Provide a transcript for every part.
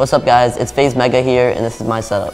What's up guys, it's FaZe Megga here and this is my setup.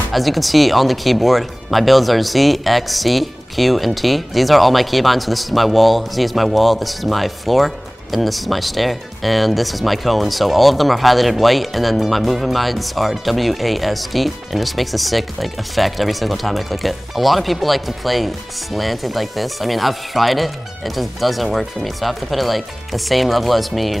As you can see on the keyboard, my builds are Z, X, C, Q, and T. These are all my keybinds, so this is my wall, Z is my wall, this is my floor, and this is my stair, and this is my cone. So all of them are highlighted white, and then my movement mods are WASD, and just makes a sick like effect every single time I click it. A lot of people like to play slanted like this. I mean, I've tried it, it just doesn't work for me. So I have to put it like the same level as me, you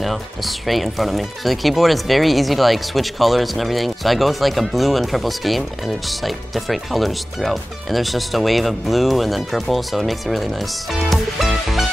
know, just straight in front of me. So the keyboard is very easy to like switch colors and everything. So I go with like a blue and purple scheme, and it's just like different colors throughout. And there's just a wave of blue and then purple, so it makes it really nice.